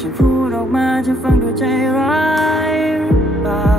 ฉันพูดออกมาจะฟังดูใจร้ายหรือเปล่า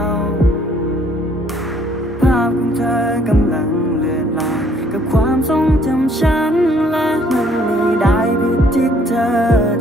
ภาพของเธอกำลังเลือนลางกับความทรงจำฉันและมันไม่ได้ผิดที่เธอ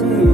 ที่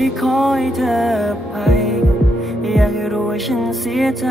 ไม่ได้ขอให้เธอไป อยากให้รู้ว่าฉันเสียใจ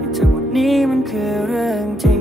ที่ทั้งหมดนี้มันคือเรื่องจริง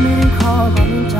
ไม่ได้ขอความเห็นใจ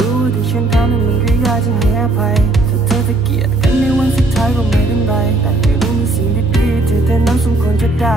รู้ที่ฉันทำนั้มันคือยากจะให้อภัยถ้าเธอจะเกลียดกันในวันสุดท้ายก็ไม่เป็นไร แต่ให้รู้มีสิ่งดีๆที่เธอนั้นสมควรจะได้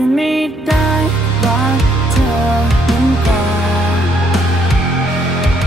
ฉันไม่ได้รักเธอเหมือนก่อน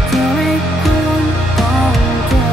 เธอไม่ควรต้องเจอ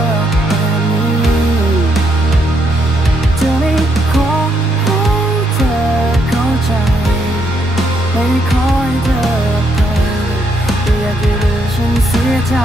แบบนี้เธอไม่ขอให้เธอเข้าใจ ไม่ขอให้เธอไปอยากให้รู้ฉันเสียใจ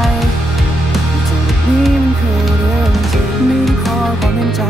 ทั้งหมดนี้มันคือเรื่องจริงไม่ขอความเห็นใจ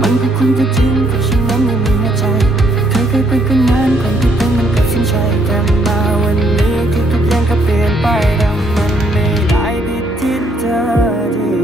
มันก็คงจะจริงแต่ฉันนั้นไม่มีหัวใจ เธอเคยเป็นคนนั้นคนที่เป็นมันกับสิ้นใจแต่มาวันนี้ที่ทุกอย่างก็เปลี่ยนไปแต่มันไม่ได้ผิดที่เธอที่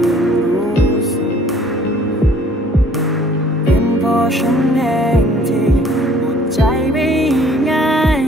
รู้สึกเป็นเพราะฉันเองที่หมดใจไปง่าย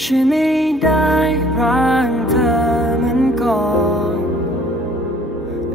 ฉันไม่ได้รักเธอเหมือนก่อน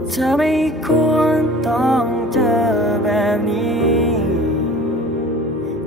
เธอไม่ควรต้อง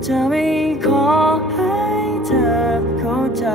จะไม่ขอให้เธอเข้าใจ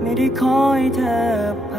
ไม่ได้ขอให้เธอไป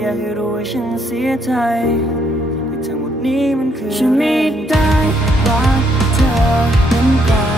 อยากให้รู้ว่าฉันเสียใจแต่ทั้งหมดนี้มันคือ ฉันไม่ได้รักเธอเหมือนกัน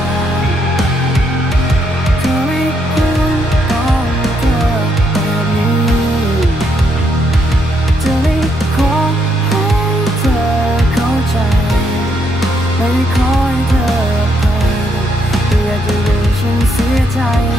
time.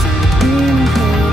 To be